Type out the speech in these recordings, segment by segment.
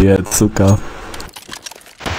idiot, suka.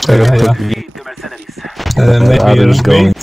Yeah, yeah. Uh, maybe Others you'll going. be.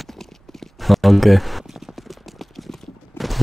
Okay.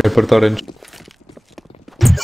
Report orange.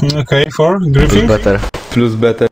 Okay, for griefing. Better. Plus better.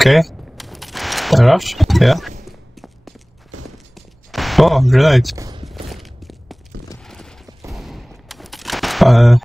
Okay. Rush. Yeah. Oh, grenade. Uh,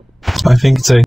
I think it's a.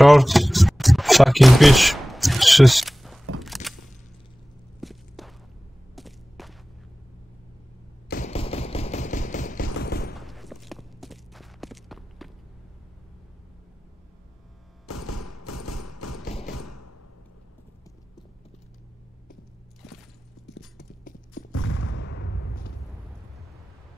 Short. Fucking bitch. She's.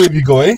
Maybe go away.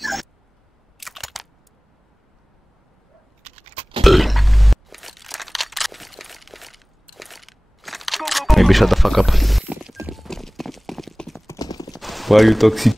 Maybe shut the fuck up. Why are you toxic?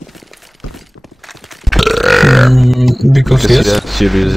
Because Just yes. yes. you lose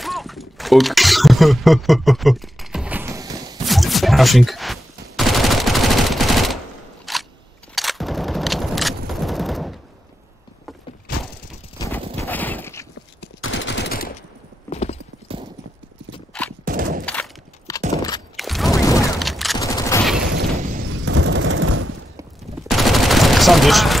сам дышит.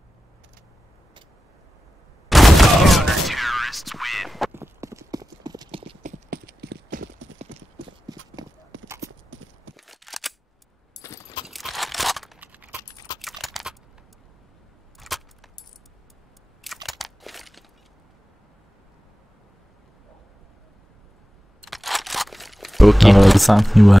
Łuki. Ale zamknij łeb.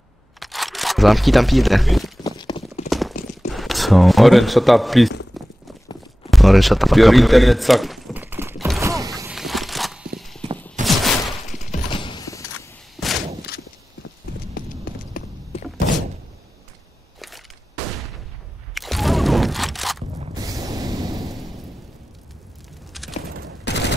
Zamknij tam pizdę. Co? Orange, shut up, please. Orange shut Your up. internet sucks.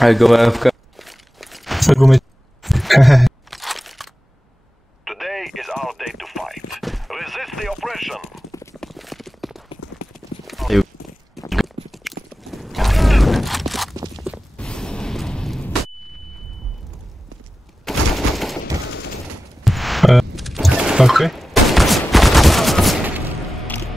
Aí a galera fica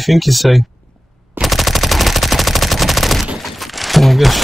think it's a. Oh my gosh.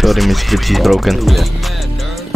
Sorry, my script is broken. Why you mad, nerd?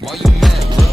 Why you mad, bro?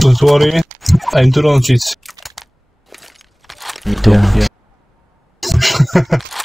Don't worry. I'm to launch it. Me too. Yeah. We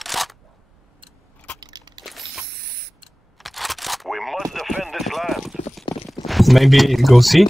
Maybe go see.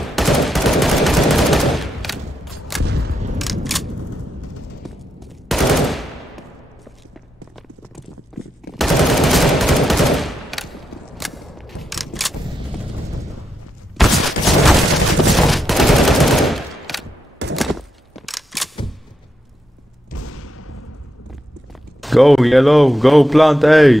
Go, yellow, go plant A.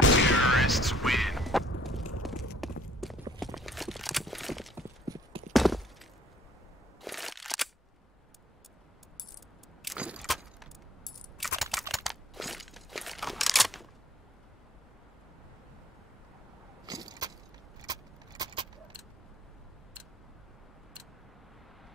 Terrorists win.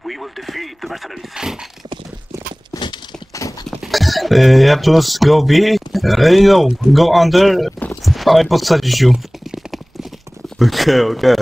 We will defeat the mercenaries. Uh, ja plus go B. Uh, no, go under. I podsadzić you. Okay, okay.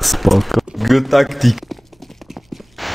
Spoko. Good tactic.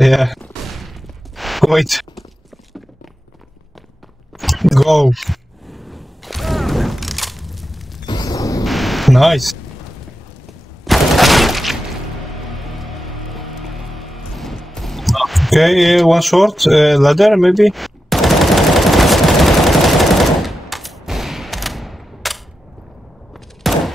Yeah. Wait. Go. Nice. Okay, uh, one short, uh, ladder maybe?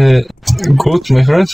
Uh, good, my friend.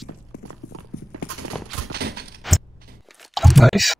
Nice.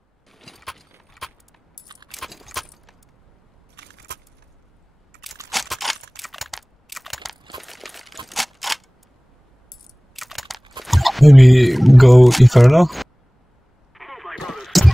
Maybe go Inferno?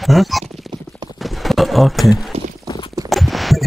Huh? Okay.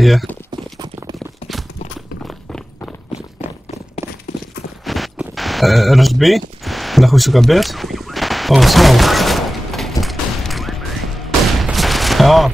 Yeah. Uh, B? Na chuj suka biec? O, smoke. A.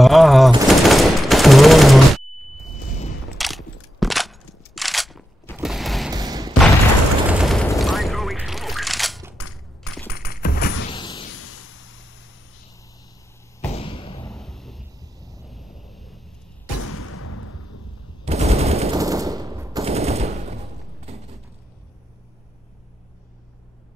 A.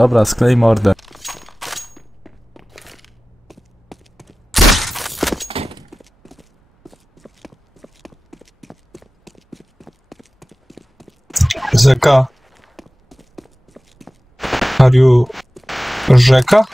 Dobra, sklej mordę. Zeka. Are you Rzeka?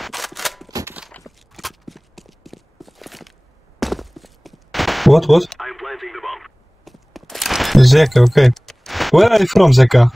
What, what? I'm planting the bomb. Zeka, okay. Where are you from, Zeka?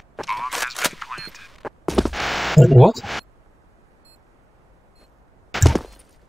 What?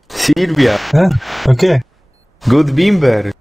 Sylvia, Yeah, okay. good bimber.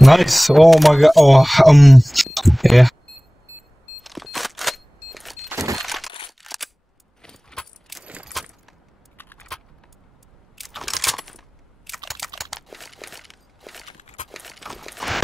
Nice. Oh my god. Oh, um, yeah.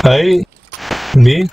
Ahí. Bien.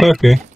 Ok.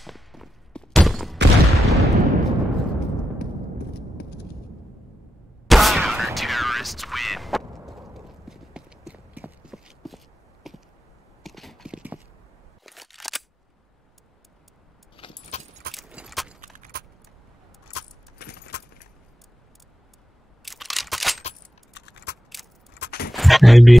Maybe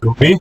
go B.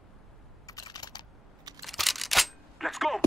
Let's go.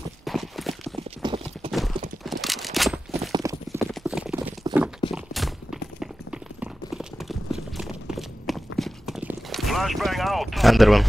Flashbang out. Under one.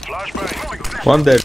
Flashbang. One there.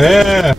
Yeah.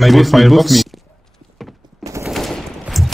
Maybe Boost firebox. boost me.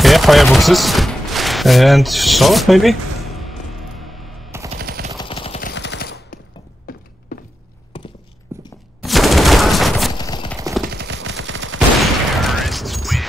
Yeah, fireboxes. And short maybe?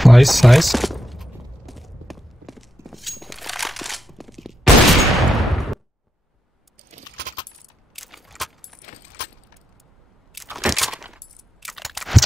Nice, nice.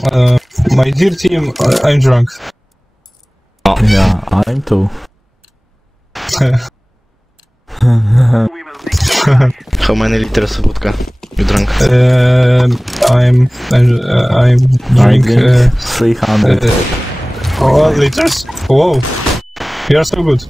Uh, my dear team, I- I'm drunk. Yeah, I'm too. We will make How many liters of vodka you drank? Um, I'm I'm uh, I'm I drink drink uh, 300. four liters. Whoa, you are so good.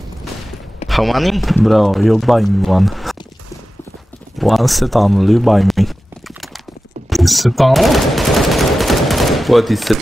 How many? Bro, you buy me one. One set on, you buy me. Sit down. What is the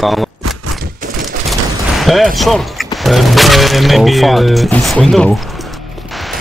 town? Eh, short. Uh, maybe oh uh, it's window.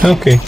Okay.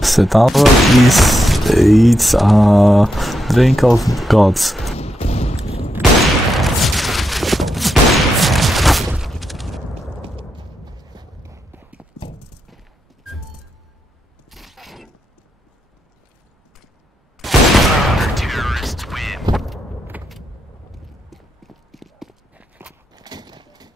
Cetanol is it's a drink of gods.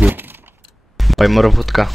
You. Buy more vodka.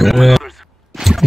Uh,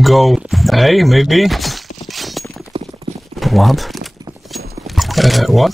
go A maybe. What? Uh, what?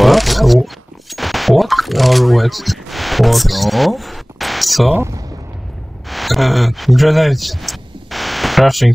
What? Wh- What or what? What? Co? So? Uh, grenade. Crashing.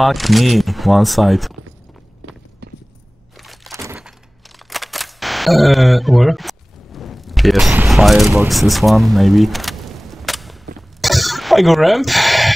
Fuck me, one side. Uh, where? Yes. Firebox is one, maybe. I go ramp.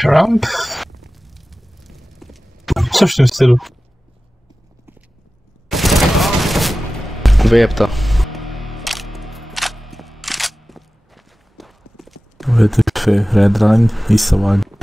Ramp. Coś w tym stylu. Wyjeb to. Wytyfy Redline i Sawagi.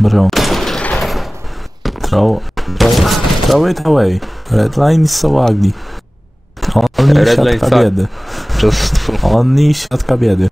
Bro. Throw, throw, throw it away. Redline i Sawagi. Oni Redline siatka suck. biedy. Just full. Oni siatka biedy.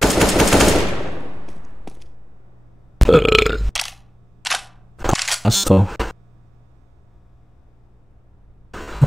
Aż to.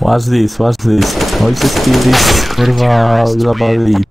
Watch this, watch this. Ojciec Piris, kurwa, global lead.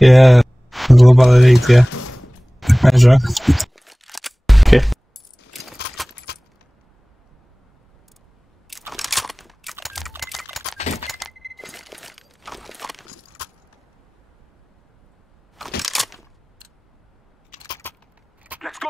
Yeah. Global elite, yeah. Measure. Let's go.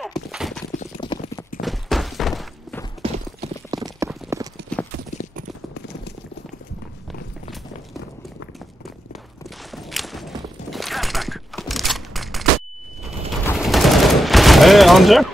Hey, under.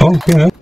Oh, yeah.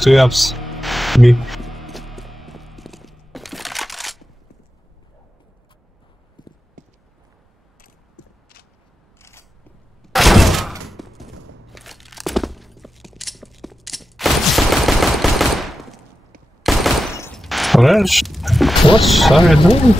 Two ups. B. Orange? What are you doing?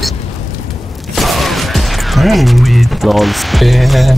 Lol. yeah.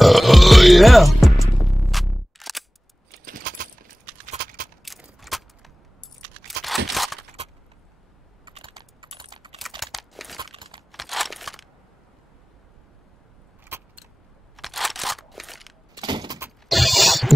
Oh, yeah.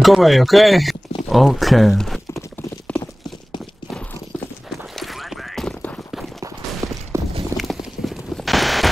Go away, okay? Okay.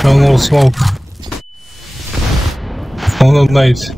No more smoke. Oh no, night.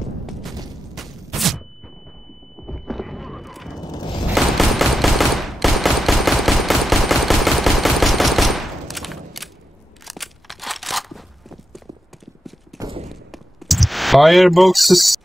Fireboxes.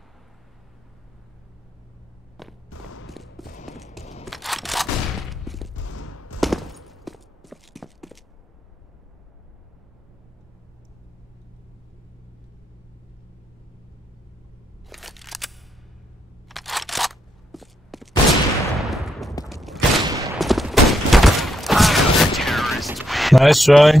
Nice try.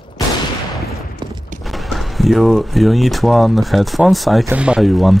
You you need one headphones? I can buy you one.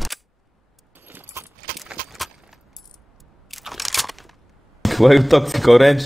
Why you toxic orange?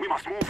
We must move.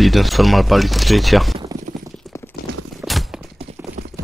Jeden formal palić życia.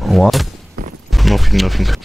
What? Nothing, nothing.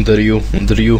Under you, under you,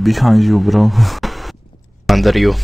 Behind you, bro. under you.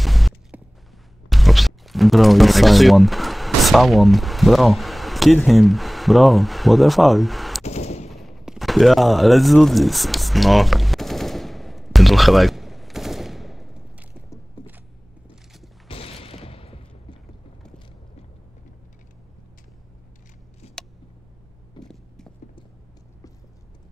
Oops. Bro, you saw you. one. Saw one. Bro. Kill him. Bro. What the fuck? Yeah, let's do this. No. I don't have a...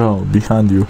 Bro, behind you.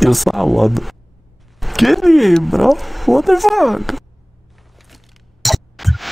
You saw one. Kill him, bro. What the fuck?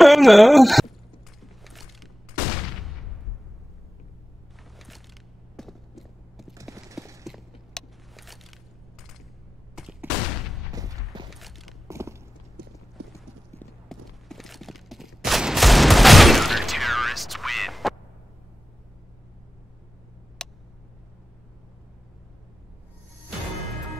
Oh no.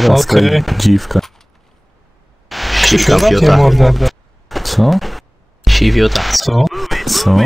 Hrvatska okay. dziwka. Siwiota. Co? Siwiota. Co? Co?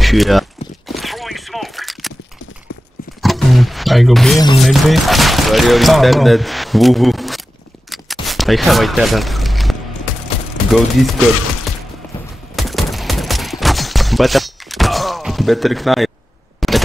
Siwiota. Mm, I go B, maybe. Where your internet? Oh, no. Woo woo. I have internet. Go Discord. Better. Better knife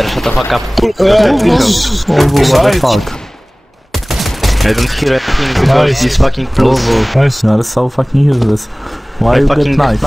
better shut the fuck up. Side. fuck? I don't hear anything because Nice. this fucking plus. nice. You are so fucking useless. Why I you get fucking knife?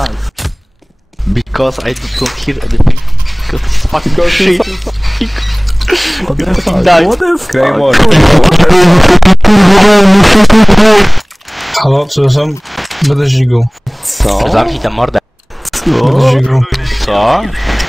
Because I don't hear anything. Because this fucking shit. What the fuck? died. What the fuck? Claymore. Halo, przepraszam. Będę żigł. Co? Zamknij tę mordę. Będę żigł. Co?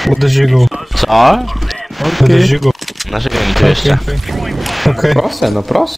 Będę żigł. Co? Będę żigł. Dlaczego mi tu jeszcze? Okej. Proszę, no proszę.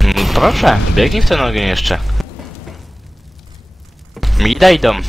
Mm, Proszę, biegnij w ten ogień jeszcze. Mi daj dom.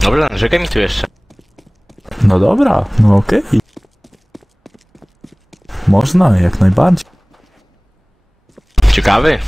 Dobra, narzekaj mi tu jeszcze. No dobra, no okej. Można, jak najbardziej. Ciekawy?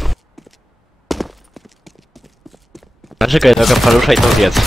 Narzekaj do kapelusza i to zjedz.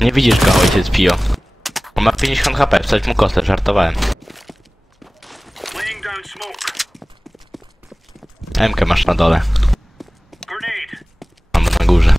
Nie widzisz go, ojciec Pio. On ma 50 HP, wstać mu kostę, żartowałem. MK masz na dole, albo na górze.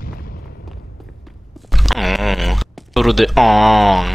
Mm. Rudy on.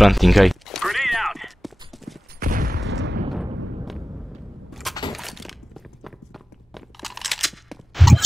Planting, hej.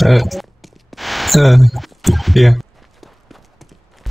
Uh, uh, yeah.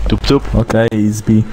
Tup tup. Okej, okay, B.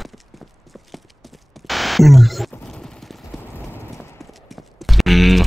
Mm.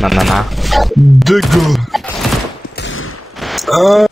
Na na na. Diggle. Ah,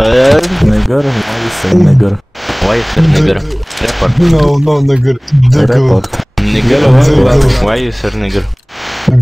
Nigger? Why you say nigger? why is there nigger? Report. No, no, nigger. Diggle. Report. Nigger? Nigger. Why is there nigger?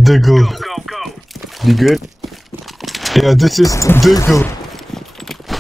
Diggle. Go, go. Digger. Yeah, this is diggle.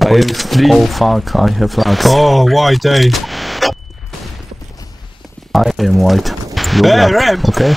I am stream. Oh fuck, I have lags. Oh, white, eh? I am white. You Hey, ramp! Okay?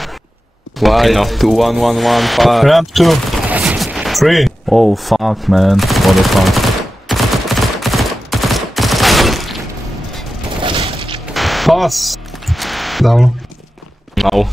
Why? no. To one one one five. Ramp 2. 3. Oh fuck man, what the fuck. Pass. Down. No.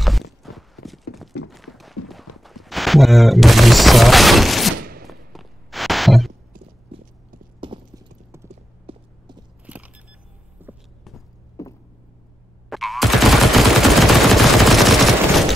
Uh, maybe start.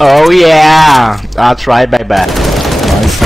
Oh yeah! That's right, baby. Nice,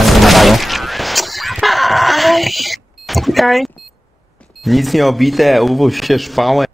nice. Nic nie obite, uwóź się szpałę.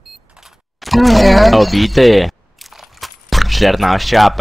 Obity. 14 AP.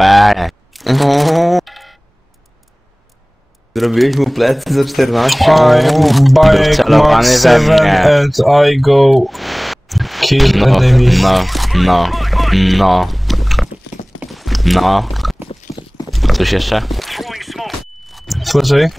Zrobiłeś mu plecy za 14. I'm Celowany Mark we 7 mnie. and I go kill No, enemy. no, no, no. No. Coś jeszcze? Throwing smoke. Słyszy?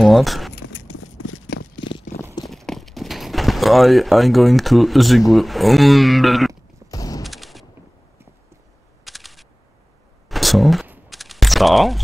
What? I I'm going to Zigul. Mm. Co? Co?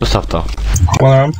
Zostaw to. Fire.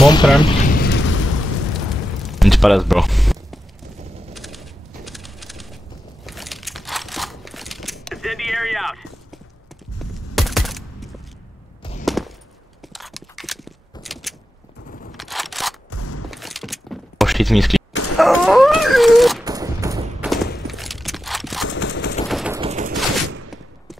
Bomb ramp. Nic pares, bro.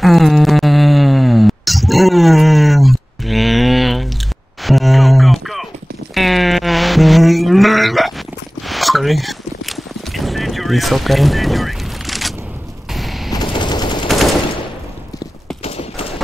Mm. Mm. Mm. Mm. Go, go. Mm. Sorry. It's okay. Incendiary.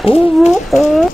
Oh, oh.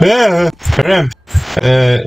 Eee, ramp. Eee,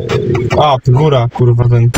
up, góra, kurwa ten.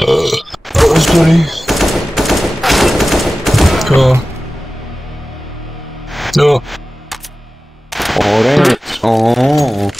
Oh, sorry. To. Orange. O.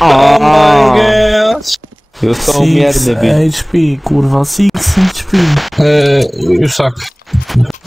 Oh my god. Już są mierny. 6 HP, kurwa, 6 HP. Eee, już tak.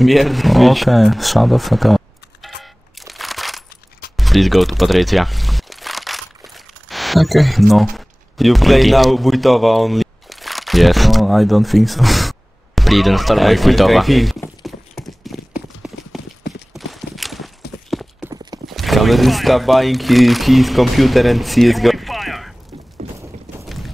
Mierny. Okej, shut the fuck up. Please go to Patrycja. Okej. No, You play now Wójtowa only. Yes. no, I don't think so. Please don't start I Wójtowa. Kamerzysta buying his, his computer and CSGO.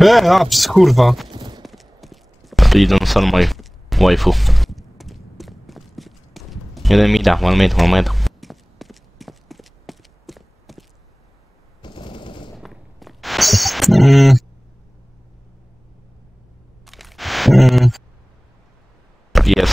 Eee, ups, kurwa. Don't start my waifu. Jeden mi da, one mid, one mid. Mm. Mm. Yes.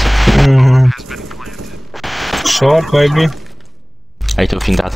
Mm. Short, maybe. I do think that.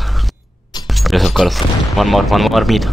Yes, of course. One more, one more mid.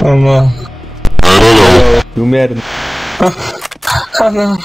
Oh no. You mierny. Oh no.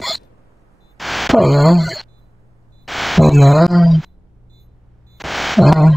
Oh no. Oh no. Oh.